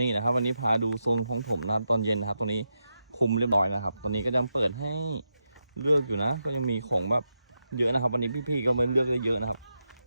นี่นะครับ วันนี้พาดูโซนของผมนะครับตอนเย็นนะครับตอนนี้คุมเรียบร้อยนะครับตอนนี้ก็ยังเปิดให้เลือกอยู่นะก็ยังมีของแบบเยอะนะครับ วันนี้พี่ๆก็มาเลือกได้เยอะนะครับ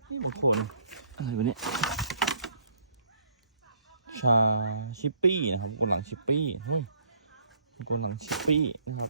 นี่บางคนอะไรวะเนี่ยชาชิปปี้นะครับกดหลังชิปปี้เฮ้ยกดหลังชิปปี้นะครับ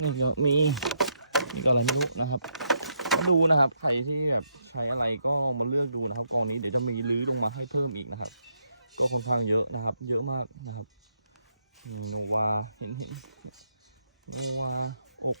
นี่ก็มีนี่ก็อะไรไม่รู้นะครับ ดูนะครับ ใครที่แบบใช้อะไรก็มาเลือกดูนะครับกองนี้เดี๋ยวจะมีลื้อลงมาให้เพิ่มอีกนะครับ ก็ค่อนข้างเยอะนะครับ เยอะมากนะครับโนวาเห็นเห็นโนวาอก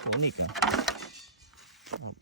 โซนิกอะบ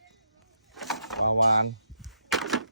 ปาวาน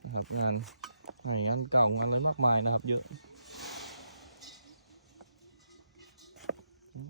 นะครับงานไหนงานเก่างานอะไรมากมายนะครับ เยอะ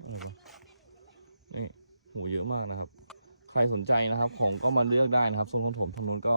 อะไรวะนี่โหเยอะมากนะครับ ใครสนใจนะครับ ของก็มาเลือกได้นะครับโซนของผมทางนู้นก็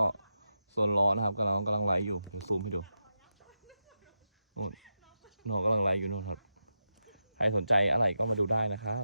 โซนร้อนนะครับกำลังกำลังไหลอยู่ผมซูมให้ดูโน่นน้องกำลังไหลอยู่โน่นครับใครสนใจอะไรก็มาดูได้นะครับ